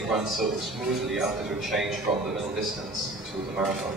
run so smoothly after to change from the middle distance to the marathon?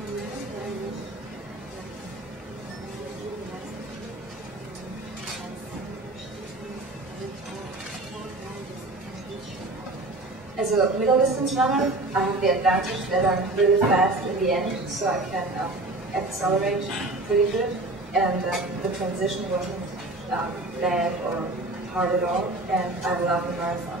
As a middle distance runner, I have the advantage that I'm really fast at the end, so I can um, accelerate pretty good, and uh, the transition wasn't um, bad or hard at all, and I love the marathon.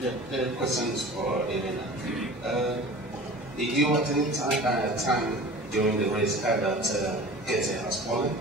Yeah, the questions for Elena. Uh, did you at any time, uh, time during the race that uh, has fallen?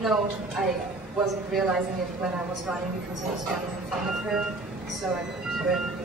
No, I wasn't realizing it when I was running because I was running in front of her, so I couldn't.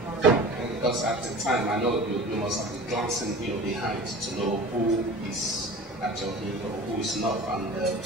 Because at the time, I know you, you must have been glancing you know, behind to know who is actually or who is not. And uh,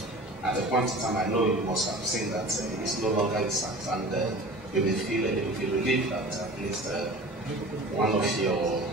at the point in time, I know you must have seen that uh, it's no longer intact, and uh, you may feel a little bit relieved that at least uh, one of your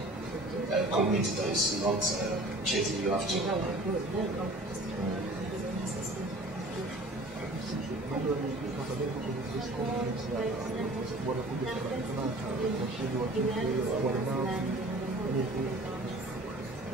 uh, competitors is not uh, chasing you after.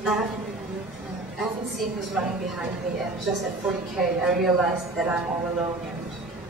I haven't seen who's running behind me, and just at 40k, I realized that I'm all alone and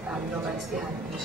um, nobody's behind me.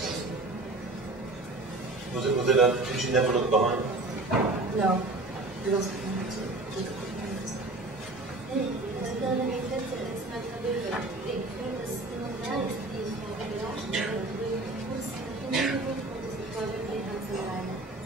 Was it, was it a, did you never look behind? No, it was.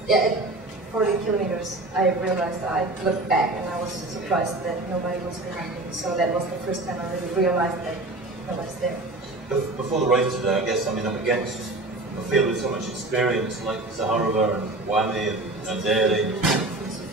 Yeah, 40 kilometers, I realized I looked back and I was surprised that nobody was behind me. So that was the first time I really realized that nobody's there. Before the race today, I guess, I mean, I'm against a field with so much experience like Zakharova and Wami and, Daly.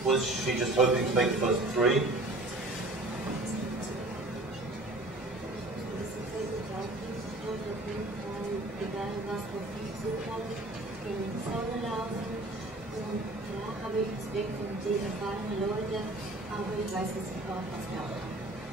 Was she just hoping to make the first three?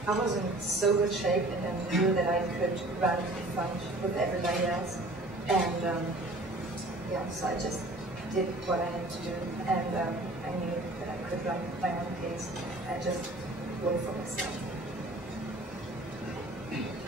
I was in so good shape and I knew that I could run in front with everybody else. And um, yeah, so I just did what I had to do. And um, I knew that I could run my own case. I just worked for myself.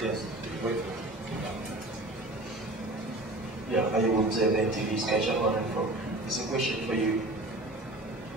Yes. Wait. Yeah, I will say that TV Sky one from. It's a question for you.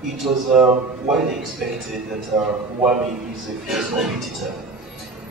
It was uh, widely expected that uh, Wami is a fierce competitor.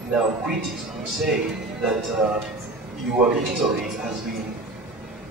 Now, critics will say that uh, your victory has been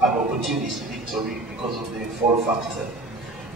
an opportunist victory because of the fall factor.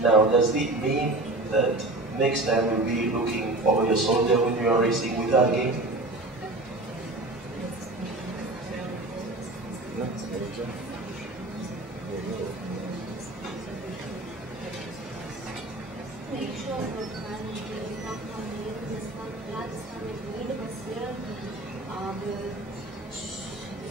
Now, does it mean that next time you'll be looking over your shoulder when you are racing with again? Ich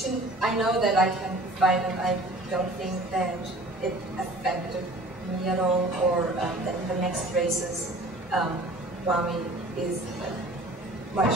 She- I know that I can fight and I don't think that it affected me at all or um, that the next races um, Wami is a much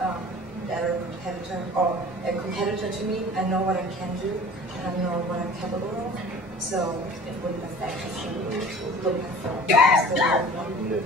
um, better competitor or a competitor to me. I know what I can do and I know what I'm capable of. So it wouldn't affect. I'm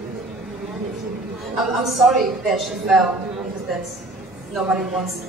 I'm, I'm sorry that she fell because that's nobody wants to,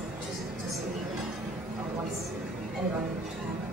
to see wants anybody to happen.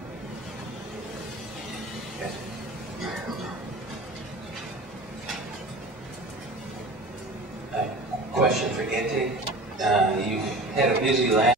Uh, Question for Gete. Uh, You've had a busy last